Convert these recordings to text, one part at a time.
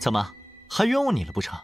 怎么还冤枉你了不成？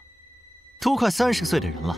都快三十岁的人了，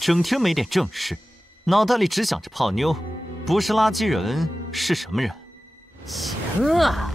整天没点正事，脑袋里只想着泡妞，不是垃圾人是什么人？行啊，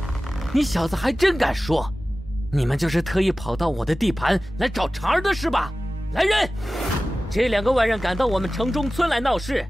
你小子还真敢说！你们就是特意跑到我的地盘来找茬儿的是吧？来人，这两个外人敢到我们城中村来闹事，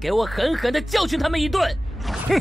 给我狠狠的教训他们一顿！哼，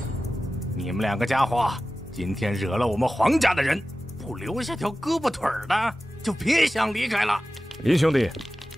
你们两个家伙今天惹了我们黄家的人，不留下条胳膊腿的，就别想离开了。林兄弟，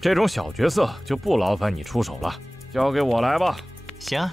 这种小角色就不劳烦你出手了，交给我来吧。行，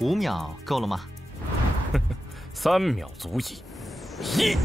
五秒够了吗？三秒足矣。一。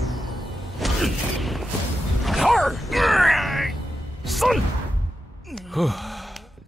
二三，呵，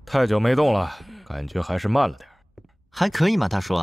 太久没动了，感觉还是慢了点。还可以吗，大叔，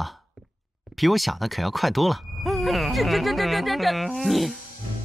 比我想的可要快多了。这这这这这这这，你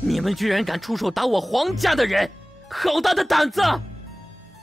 你们居然敢出手打我皇家的人，好大的胆子！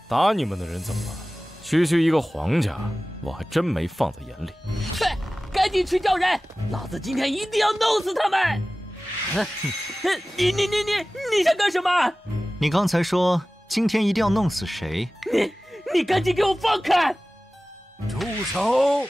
打你们的人怎么了？区区一个皇家，我还真没放在眼里。去，赶紧去叫人，老子今天一定要弄死他们！你你你你你想干什么？你刚才说今天一定要弄死谁？你你赶紧给我放开！住手！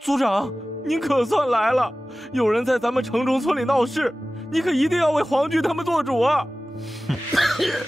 族长，您可算来了！有人在咱们城中村里闹事，你可一定要为皇军他们做主啊！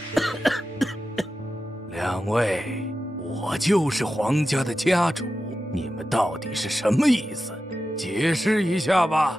两位，我就是皇家的家主，你们到底是什么意思？解释一下吧！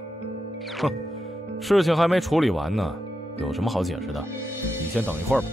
哼。事情还没处理完呢，有什么好解释的？你先等一会儿吧。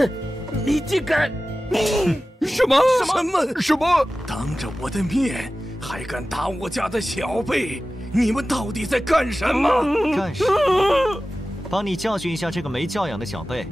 你竟敢！什么什么什么？当着我的面还敢打我家的小辈？你们到底在干什么？干什么？帮你教训一下这个没教养的小辈。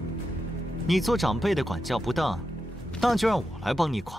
你做长辈的管教不当，那就让我来帮你管。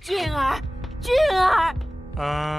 俊儿，俊儿，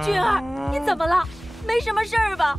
俊儿，你怎么了？没什么事儿吧？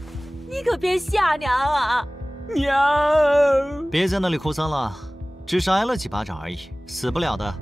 你可别吓娘啊！娘，别在那里哭丧了，只是挨了几巴掌而已，死不了的。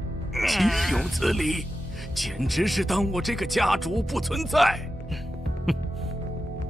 岂有此理！简直是当我这个家主不存在！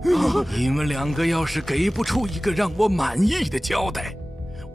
你们两个要是给不出一个让我满意的交代，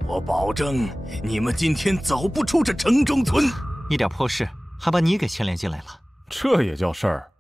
我保证你们今天走不出这城中村。一点破事还把你给牵连进来了，这也叫事儿？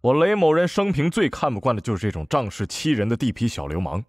我雷某人生平最看不惯的就是这种仗势欺人的地痞小流氓。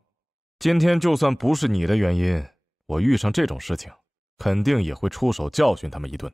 今天就算不是你的原因，我遇上这种事情，肯定也会出手教训他们一顿。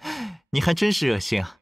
你还真是热心啊！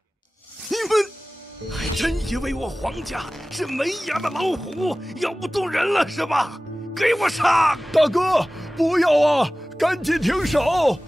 还真以为我黄家是没牙的老虎，咬不动人了是吧？给我上！大哥，不要啊！赶紧停手！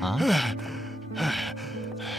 啊！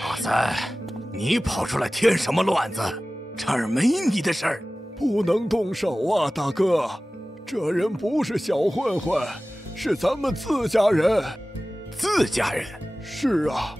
阿三，你跑出来添什么乱子？这儿没你的事儿，不能动手啊，大哥！这人不是小混混，是咱们自家人。自家人？是啊，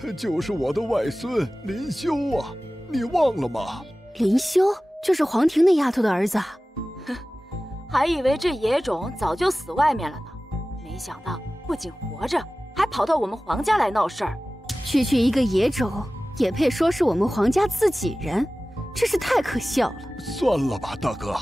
他就是我的外孙林修啊，你忘了吗？林修就是黄婷那丫头的儿子。哼，还以为这野种早就死外面了呢，没想到不仅活着，还跑到我们黄家来闹事儿。区区一个野种，也配说是我们黄家自己人？真是太可笑了！算了吧，大哥，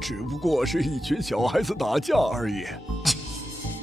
只不过是一群小孩子打架而已。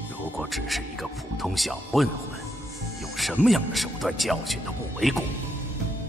如果只是一个普通小混混，用什么样的手段教训都不为过。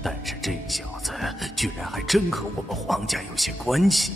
但是这小子居然还真和我们黄家有些关系，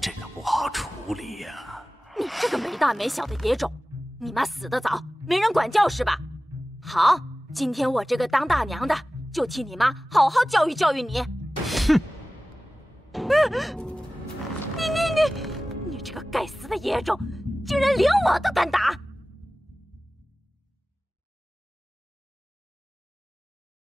这个不好处理呀！你这个没大没小的野种，你妈死得早，没人管教是吧？好，今天我这个当大娘的就替你妈好好教育教育你。哼！你你你，你这个该死的野种，竟然连我都敢打！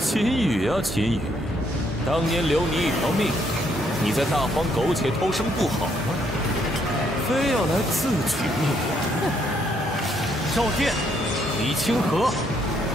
秦羽啊，秦羽，当年留你一条命，你在大荒苟且偷生不好吗？非要来自取灭亡？赵殿，李清河，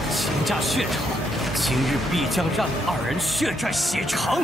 秦家血仇，今日必将让二人血债血偿。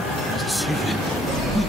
秦羽，你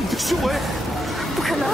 你的修为，不可能，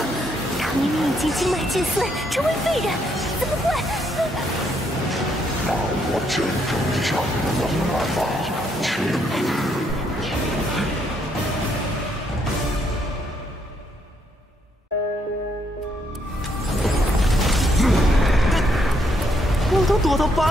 他明明已经经脉尽碎，成为废人，怎么会？那我见证一下你的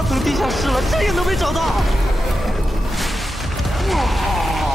躲到八层地下室了，这也能被找到？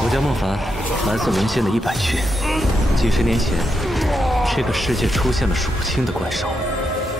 我叫孟凡，蓝色沦陷的一百区。几十年前，这个世界出现了数不清的怪兽。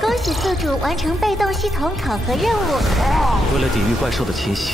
恭喜宿主完成被动系统考核任务。为了抵御怪兽的侵袭，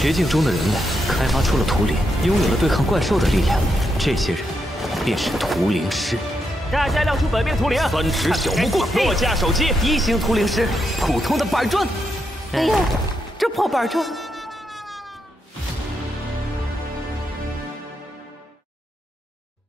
绝境中的人类开发出了图灵，拥有了对抗怪兽的力量。这些人便是图灵师。大家亮出本命图灵：三尺小木棍，诺基亚手机，一型图灵师，普通的板砖。哎呀，这破板车！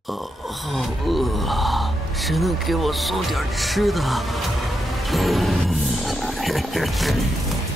哦，好饿啊！谁能给我送点吃的？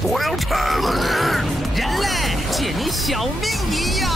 我要吃了你！人类，借你小命一样！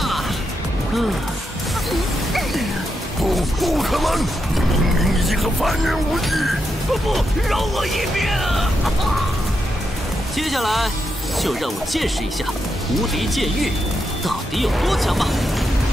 嗯，不，不可能！你明明已经和凡人无异！不不，饶我一命！接下来就让我见识一下无敌剑域到底有多强吧！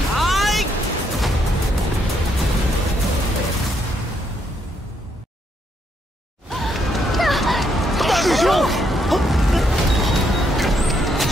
来！师兄，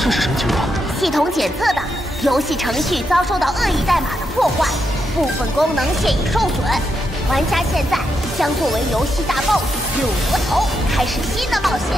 这是什么情况？系统检测到，游戏程序遭受到恶意代码的破坏，部分功能现已受损。玩家现在将作为游戏大 BOSS 六魔头，开始新的冒险。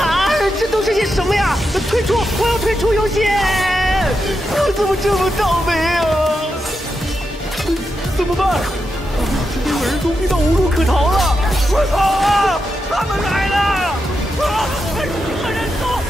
啊！这都是些什么呀？退出！我要退出游戏！我怎么这么倒霉啊？怎么办？我们这六个人都逼到无路可逃了！快跑啊！他们来了！啊！几个人走！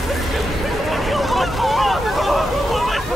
救我啊！我们死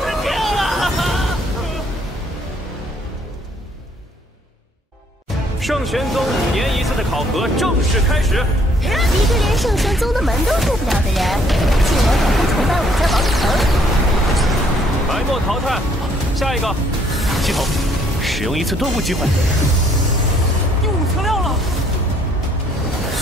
圣玄宗五年一次的考核正式开始。一个连圣玄宗的门都入不了的人，竟然敢不崇拜我家王腾！白墨淘汰，下一个。系统，使用一次顿悟机会。第五层料了。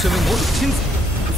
身为魔主亲子，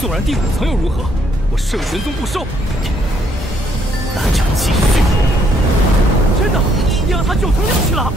纵然第五层又如何？我圣玄宗不收。那就继续。真的，你让他九层料去了。